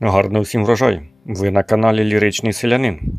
Гарно всім врожай! Ви на каналі Ліричний Селянин.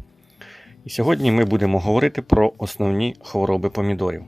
І сьогодні ми будемо говорити про основні хвороби помідорів.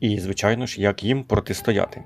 І, звичайно ж, як їм протистояти.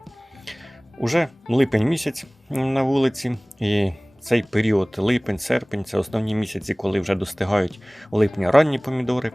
Уже липень місяць на вулиці, і цей період липень-серпень це основні місяці, коли вже достигають у липні ранні помідори.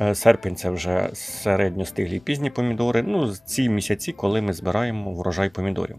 Е, Серпень це вже середньостиглі пізні помідори. Ну, ці місяці, коли ми збираємо врожай помідорів.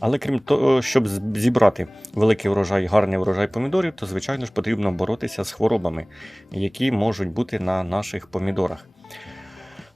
Але крім того, щоб зібрати великий врожай, гарний врожай помідорів, то звичайно ж потрібно боротися з хворобами, які можуть бути на наших помідорах.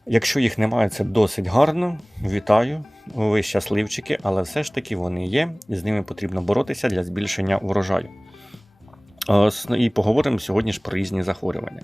Якщо їх немає, це досить гарно. Вітаю, ви щасливчики, але все ж таки вони є, і з ними потрібно боротися для збільшення врожаю. І поговоримо сьогодні ж про різні захворювання.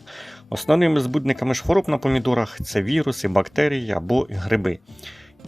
Основними збудниками ж хвороб на помідорах це віруси, бактерії або гриби.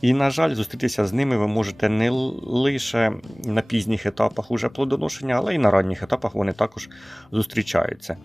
І, на жаль, зустрітися з ними ви можете не лише на пізніх етапах уже плодоношення, але й на ранніх етапах вони також зустрічаються.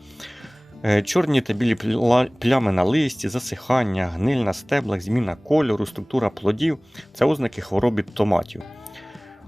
Е, Чорні та білі плями на листі, засихання, гниль на стеблах, зміна кольору, структура плодів це ознаки хвороби томатів.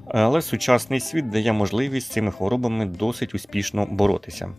Але сучасний світ дає можливість з цими хворобами досить успішно боротися.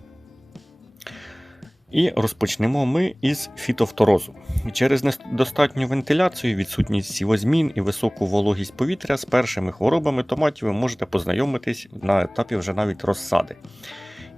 І розпочнемо ми із фітофторозу. Через недостатню вентиляцію, відсутність сівозмін і високу вологість повітря з першими хворобами томатів ви можете познайомитись на етапі вже навіть розсади.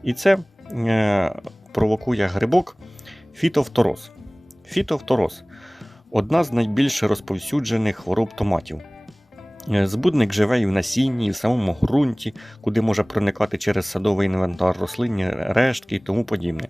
І це е, провокує грибок фітофтороз. Фітофтороз одна з найбільш розповсюджених хвороб томатів. Е, Збудник живе і в насінні, і в самому ґрунті, куди може проникати через садовий інвентар, рослинні рештки і тому подібне.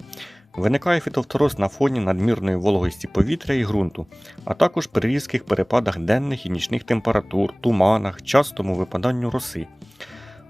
Виникає фітофтороз на фоні надмірної вологості повітря і ґрунту, а також при різких перепадах денних і нічних температур, туманах, частому випаданню роси.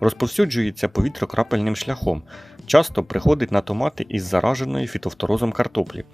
Розповсюджується повітрокрапельним шляхом, часто приходить на томати із зараженою фітофторозом картоплі.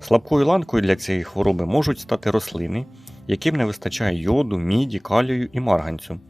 Слабкою ланкою для цієї хвороби можуть стати рослини, яким не вистачає йоду, міді, калію і марганцю.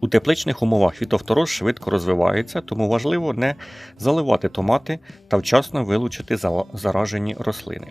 У тепличних умовах фітофтороз швидко розвивається, тому важливо не заливати томати та вчасно вилучити заражені рослини.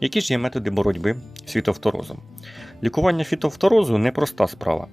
Які ж є методи боротьби з фітофторозом? Лікування фітофторозу непроста справа.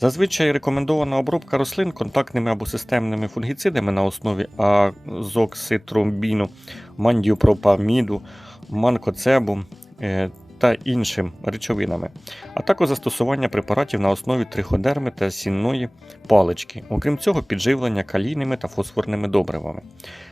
Зазвичай рекомендована обробка рослин контактними або системними фунгіцидами на основі азокситромбіну, мандіопропаміду, манкоцебу е, та іншими речовинами, а також застосування препаратів на основі триходерми та сінної палички, окрім цього, підживлення калійними та фосфорними добривами.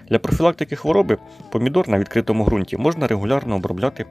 Для профілактики хвороби помідор на відкритому ґрунті можна регулярно обробляти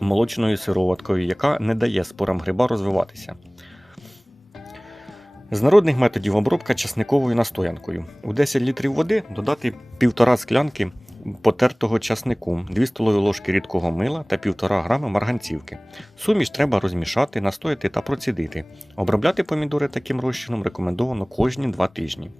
молочною сироваткою, яка не дає спорам гриба розвиватися. З народних методів обробка часниковою настоянкою. У 10 літрів води додати 1,5 склянки потертого часнику, 2 столові ложки рідкого мила та 1,5 грами марганцівки. Суміш треба розмішати, настояти та процідити. Обробляти помідори таким розчином рекомендовано кожні 2 тижні.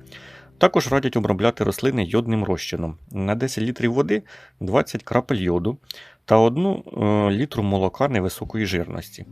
Також радять обробляти рослини йодним розчином. На 10 літрів води 20 крапель йоду та 1 е, літру молока невисокої жирності.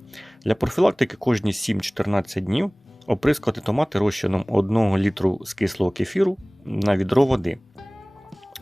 Для профілактики кожні 7-14 днів оприскати томати розчином 1 літру з кислого кефіру на відро води.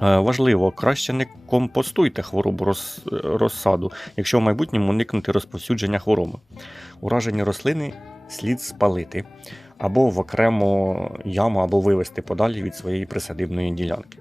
Е, Важливо, краще не компостуйте хворобу роз, розсаду, якщо в майбутньому уникнути розповсюдження хвороби. Уражені рослини слід спалити або в окрему яму, або вивести подалі від своєї присадибної ділянки.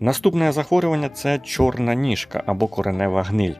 Наступне захворювання це чорна ніжка або коренева гниль.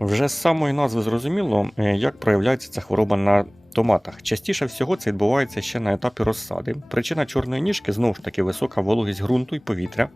Вже з самої назви зрозуміло, е, як проявляється ця хвороба на томатах. Частіше всього це відбувається ще на етапі розсади. Причина чорної ніжки знову ж таки висока вологість ґрунту і повітря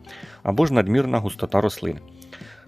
або ж надмірна густота рослин.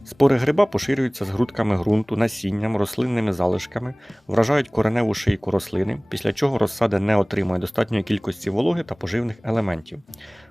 Спори гриба поширюються з грудками ґрунту, насінням, рослинними залишками, вражають кореневу шийку рослини, після чого розсада не отримує достатньої кількості вологи та поживних елементів.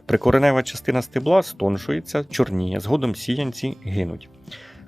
Прикоренева частина стебла стоншується, чорніє, згодом сіянці гинуть.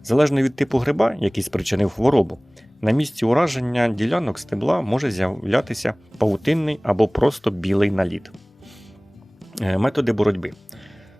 Залежно від типу гриба, який спричинив хворобу, на місці ураження ділянок стебла може з'являтися павутинний або просто білий наліт. Е, Методи боротьби.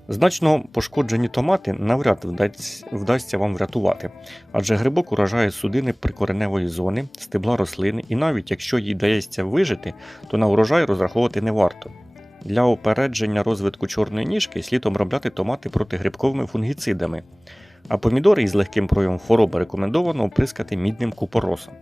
Значно пошкоджені томати навряд вдасть- вдасться вам врятувати, адже грибок уражає судини прикореневої зони, стебла рослини, і навіть якщо їй дається вижити, то на урожай розраховувати не варто. Для опередження розвитку чорної ніжки слід обробляти томати протигрибковими фунгіцидами, а помідори із легким проявом хвороби рекомендовано оприскати мідним купоросом.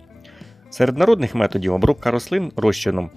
Серед народних методів обробка рослин розчином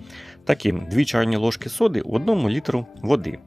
таким 2 чайні ложки соди в 1 літру води.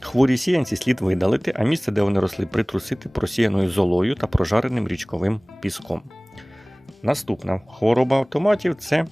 Хворі сіянці слід видалити, а місце, де вони росли, притрусити просіяною золою та прожареним річковим піском. Наступна хвороба томатів це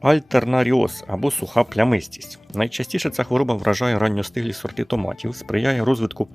альтернаріоз або суха плямистість. Найчастіше ця хвороба вражає ранньостиглі сорти томатів, сприяє розвитку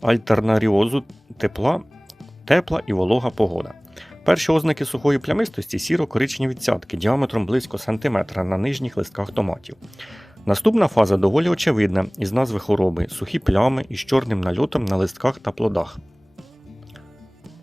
альтернаріозу тепла, тепла і волога погода. Перші ознаки сухої плямистості сіро-коричневі цятки діаметром близько сантиметра на нижніх листках томатів. Наступна фаза доволі очевидна із назви хвороби сухі плями із чорним нальотом на листках та плодах.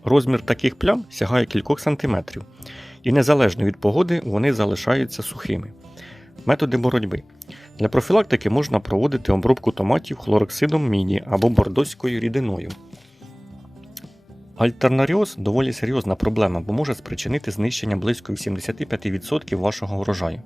Розмір таких плям сягає кількох сантиметрів, і незалежно від погоди вони залишаються сухими. Методи боротьби. Для профілактики можна проводити обробку томатів хлороксидом міді або бордоською рідиною. Альтернаріоз доволі серйозна проблема, бо може спричинити знищення близько 85% вашого врожаю.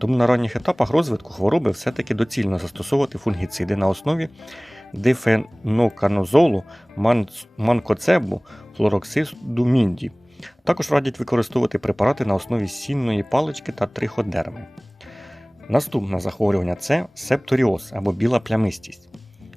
Тому на ранніх етапах розвитку хвороби все-таки доцільно застосовувати фунгіциди на основі дифеноканозолу, манкоцебу, флороксиду мінді. Також радять використовувати препарати на основі сінної палички та триходерми. Наступне захворювання це септоріоз або біла плямистість.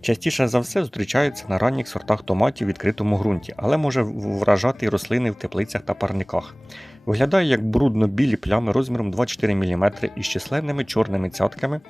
Частіше за все зустрічається на ранніх сортах томатів в відкритому ґрунті, але може вражати й рослини в теплицях та парниках. Виглядає як брудно-білі плями розміром 2-4 мм із численними чорними цятками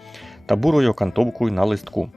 та бурою окантовкою на листку.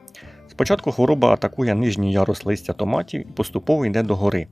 Спочатку хвороба атакує нижній ярус листя томатів і поступово йде догори.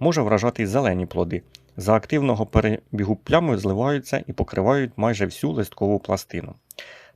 Може вражати й зелені плоди. За активного перебігу плями зливаються і покривають майже всю листкову пластину.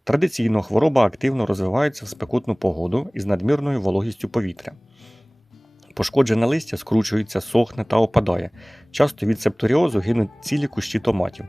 Традиційно хвороба активно розвивається в спекотну погоду із надмірною вологістю повітря. Пошкоджене листя скручується, сохне та опадає. Часто від септоріозу гинуть цілі кущі томатів.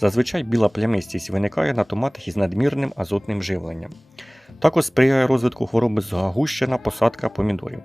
Зазвичай біла плямистість виникає на томатах із надмірним азотним живленням. Також сприяє розвитку хвороби загущена посадка помідорів.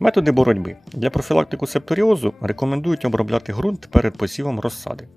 Методи боротьби. Для профілактику септоріозу рекомендують обробляти ґрунт перед посівом розсади.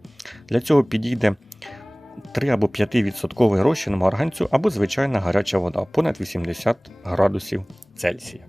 Для цього підійде 3 або 5% розчин марганцю або звичайна гаряча вода понад 80 градусів Цельсія.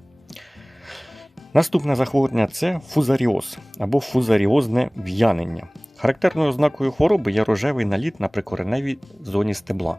Наступне захворювання це фузаріоз або фузаріозне в'янення. Характерною ознакою хвороби є рожевий наліт на прикореневій зоні стебла.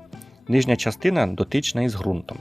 Нижня частина дотична із ґрунтом.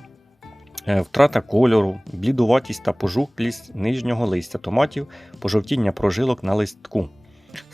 Е, Втрата кольору, блідуватість та пожухлість нижнього листя томатів, пожовтіння прожилок на листку.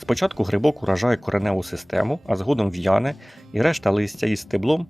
Спочатку грибок уражає кореневу систему, а згодом в'яне і решта листя із стеблом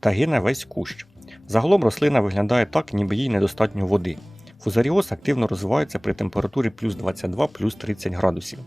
та гине весь кущ. Загалом рослина виглядає так, ніби їй недостатньо води. Фузаріоз активно розвивається при температурі плюс 22 плюс 30 градусів,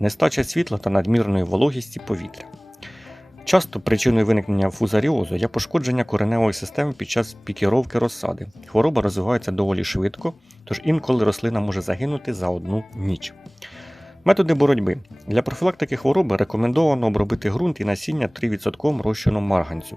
нестача світла та надмірної вологісті повітря. Часто причиною виникнення фузаріозу є пошкодження кореневої системи під час пікіровки розсади. Хвороба розвивається доволі швидко, тож інколи рослина може загинути за одну ніч. Методи боротьби. Для профілактики хвороби рекомендовано обробити ґрунт і насіння 3% розчином марганцю.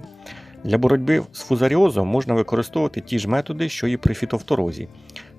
Для боротьби з фузаріозом можна використовувати ті ж методи, що і при фітофторозі.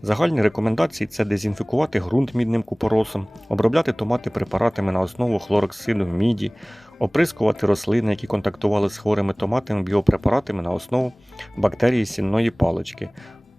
Загальні рекомендації це дезінфікувати ґрунт мідним купоросом, обробляти томати препаратами на основу хлороксиду міді, оприскувати рослини, які контактували з хворими томатами біопрепаратами на основу бактерії сінної палички.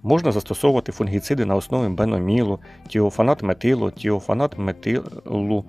Можна застосовувати фунгіциди на основі беномілу, тіофанат метилу, тіофанат метилу,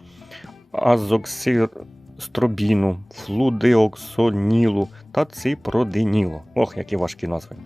азоксистробіну, флудеоксонілу та ципродинілу. Ох, які важкі назви.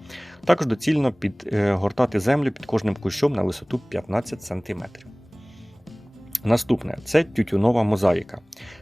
Також доцільно підгортати землю під кожним кущом на висоту 15 см. Наступне це тютюнова мозаїка.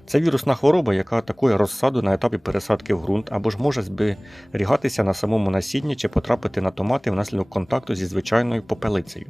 Це вірусна хвороба, яка атакує розсаду на етапі пересадки в ґрунт або ж може зберігатися на самому насінні чи потрапити на томати внаслідок контакту зі звичайною попелицею.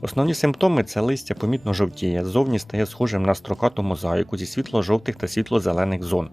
Основні симптоми це листя помітно жовтіє, ззовні стає схожим на строкату мозаїку зі світло-жовтих та світло-зелених зон.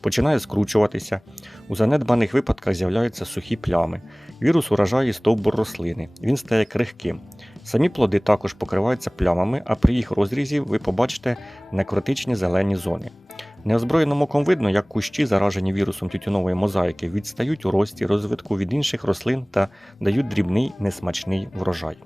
Починає скручуватися. У занедбаних випадках з'являються сухі плями. Вірус уражає стовбур рослини, він стає крихким. Самі плоди також покриваються плямами, а при їх розрізі ви побачите некротичні зелені зони. Неозброєним оком видно, як кущі, заражені вірусом тютюнової мозаїки, відстають у рості розвитку від інших рослин та дають дрібний несмачний врожай.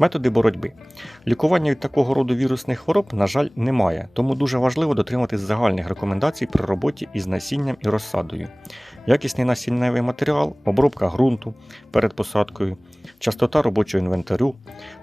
Методи боротьби. Лікування від такого роду вірусних хвороб, на жаль, немає, тому дуже важливо дотриматись загальних рекомендацій при роботі із насінням і розсадою. Якісний насінневий матеріал, обробка ґрунту перед посадкою, частота робочого інвентарю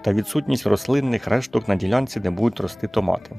та відсутність рослинних решток на ділянці, де будуть рости томати.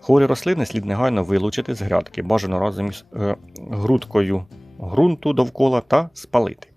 Хворі рослини слід негайно вилучити з грядки, бажано разом із е, грудкою ґрунту довкола та спалити.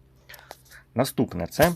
Наступне це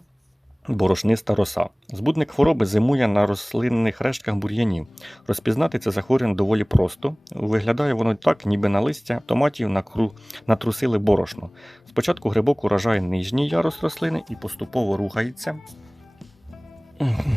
Борошниста роса. Збудник хвороби зимує на рослинних рештках бур'янів. Розпізнати це захворювання доволі просто. Виглядає воно так, ніби на листя томатів накру... натрусили борошно. Спочатку грибок уражає нижній ярус рослини і поступово рухається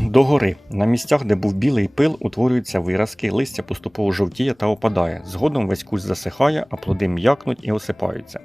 догори. На місцях, де був білий пил, утворюються виразки, листя поступово жовтіє та опадає. Згодом весь кущ засихає, а плоди м'якнуть і осипаються.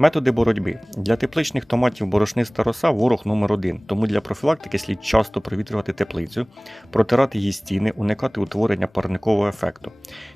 Методи боротьби. Для тепличних томатів борошниста роса ворог номер один, тому для профілактики слід часто провітрювати теплицю, протирати її стіни, уникати утворення парникового ефекту.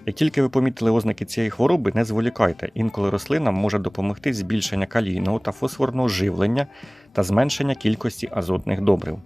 Як тільки ви помітили ознаки цієї хвороби, не зволікайте, інколи рослина може допомогти збільшення калійного та фосфорного живлення та зменшення кількості азотних добрив.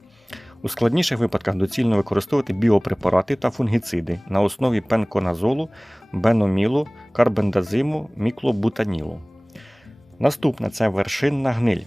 У складніших випадках доцільно використовувати біопрепарати та фунгіциди на основі пенконазолу, беномілу, карбендазиму, міклобутанілу. Наступне це вершинна гниль.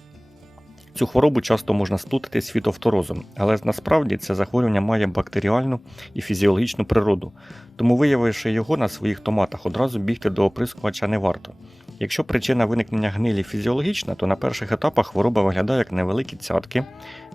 Цю хворобу часто можна сплутати з фітофторозом, але насправді це захворювання має бактеріальну і фізіологічну природу, тому, виявивши його на своїх томатах, одразу бігти до оприскувача не варто. Якщо причина виникнення гнилі фізіологічна, то на перших етапах хвороба виглядає як невеликі цятки,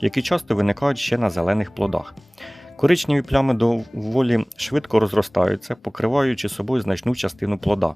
які часто виникають ще на зелених плодах. Коричневі плями доволі швидко розростаються, покриваючи собою значну частину плода.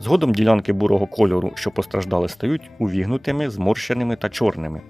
Згодом ділянки бурого кольору, що постраждали, стають увігнутими, зморщеними та чорними.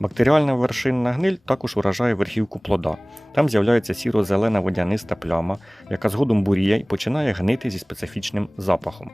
Бактеріальна вершинна гниль також уражає верхівку плода. Там з'являється сіро-зелена водяниста пляма, яка згодом буріє і починає гнити зі специфічним запахом.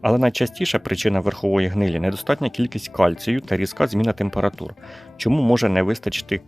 Але найчастіша причина верхової гнилі недостатня кількість кальцію та різка зміна температур, чому може не вистачити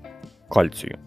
кальцію.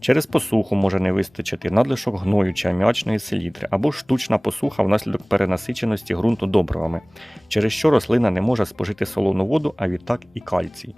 Через посуху може не вистачити надлишок гною чи аміачної селітри або штучна посуха внаслідок перенасиченості ґрунту добривами, через що рослина не може спожити солону воду, а відтак і кальцій.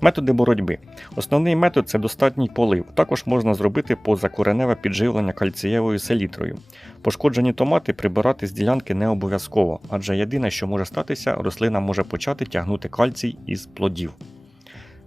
Методи боротьби. Основний метод це достатній полив. Також можна зробити позакореневе підживлення кальцієвою селітрою. Пошкоджені томати прибирати з ділянки не обов'язково, адже єдине, що може статися, рослина може почати тягнути кальцій із плодів.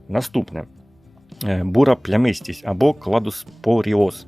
Наступне бура плямистість або кладоспоріоз.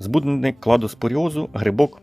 Збудник кладоспоріозу грибок.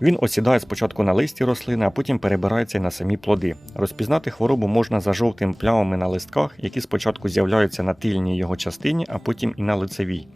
Він осідає спочатку на листі рослини, а потім перебирається на самі плоди. Розпізнати хворобу можна за жовтими плямами на листках, які спочатку з'являються на тильній його частині, а потім і на лицевій.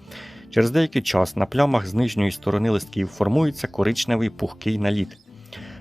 Через деякий час на плямах з нижньої сторони листків формується коричневий пухкий наліт,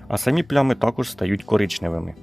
а самі плями також стають коричневими.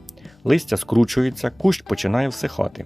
Листя скручується, кущ починає всихати.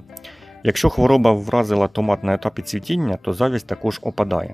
Якщо хвороба вразила томат на етапі цвітіння, то завість також опадає.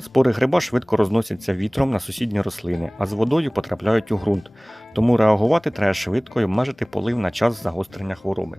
Спори гриба швидко розносяться вітром на сусідні рослини, а з водою потрапляють у ґрунт, тому реагувати треба швидко і обмежити полив на час загострення хвороби.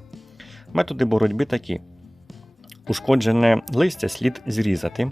Методи боротьби такі: ушкоджене листя слід зрізати.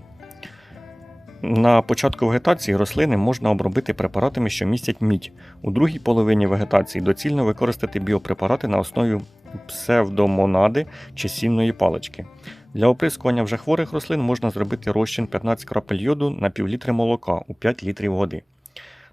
На початку вегетації рослини можна обробити препаратами, що містять мідь. У другій половині вегетації доцільно використати біопрепарати на основі псевдомонади чи сінної палички. Для оприскування вже хворих рослин можна зробити розчин 15 крапель йоду на півлітри молока у 5 літрів води.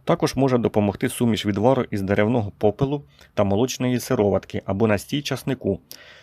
Також може допомогти суміш відвару із деревного попелу та молочної сироватки або настій часнику.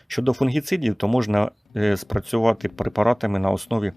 Щодо фунгіцидів, то можна е, спрацювати препаратами на основі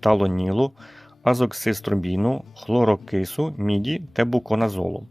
хлороталонілу, азоксистробіну, хлорокису, міді та буконазолу.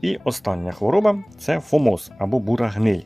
І остання хвороба це фомоз або бура гниль.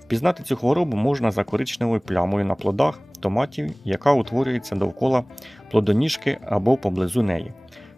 Впізнати цю хворобу можна за коричневою плямою на плодах томатів, яка утворюється довкола плодоніжки або поблизу неї.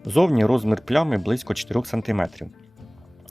Зовні розмір плями близько 4 см.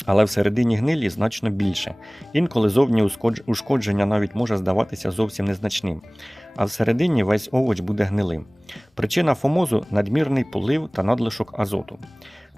Але всередині гнилі значно більше. Інколи зовні ушкодження навіть може здаватися зовсім незначним, а всередині весь овоч буде гнилим. Причина фомозу надмірний полив та надлишок азоту.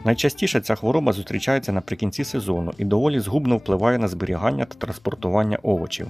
Найчастіше ця хвороба зустрічається наприкінці сезону і доволі згубно впливає на зберігання та транспортування овочів,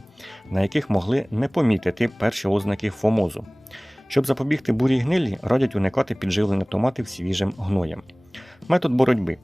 на яких могли не помітити перші ознаки фомозу. Щоб запобігти бурій гнилі, радять уникати підживлення томатів свіжим гноєм. Метод боротьби.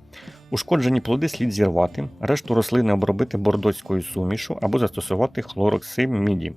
Ушкоджені плоди слід зірвати, решту рослини обробити бордоцькою сумішу або застосувати хлороксим міді.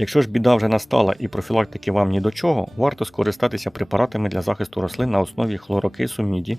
Якщо ж біда вже настала і профілактики вам ні до чого, варто скористатися препаратами для захисту рослин на основі хлорокису міді,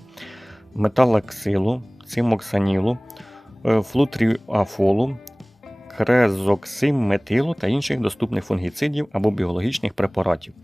металаксилу, цимоксанілу, е, флутріафолу, крезоксиметилу та інших доступних фунгіцидів або біологічних препаратів.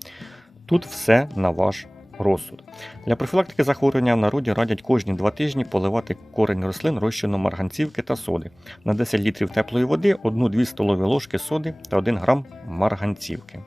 Тут все на ваш розсуд. Для профілактики захворювання в народі радять кожні два тижні поливати корень рослин розчином марганцівки та соди. На 10 літрів теплої води 1-2 столові ложки соди та 1 грам марганцівки.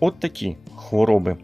От такі хвороби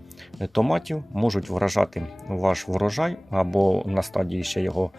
томатів можуть вражати ваш врожай або на стадії ще його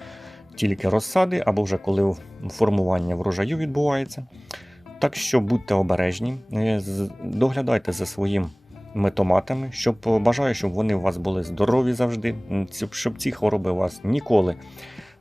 тільки розсади, або вже коли формування врожаю відбувається. Так що будьте обережні, е, доглядайте за своїм томатами, щоб бажаю, щоб вони у вас були здорові завжди, щоб ці хвороби у вас ніколи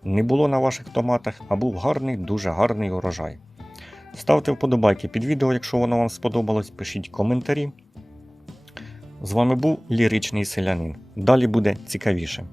не було на ваших томатах, а був гарний, дуже гарний урожай. Ставте вподобайки під відео, якщо воно вам сподобалось, пишіть коментарі. З вами був ліричний селянин. Далі буде цікавіше.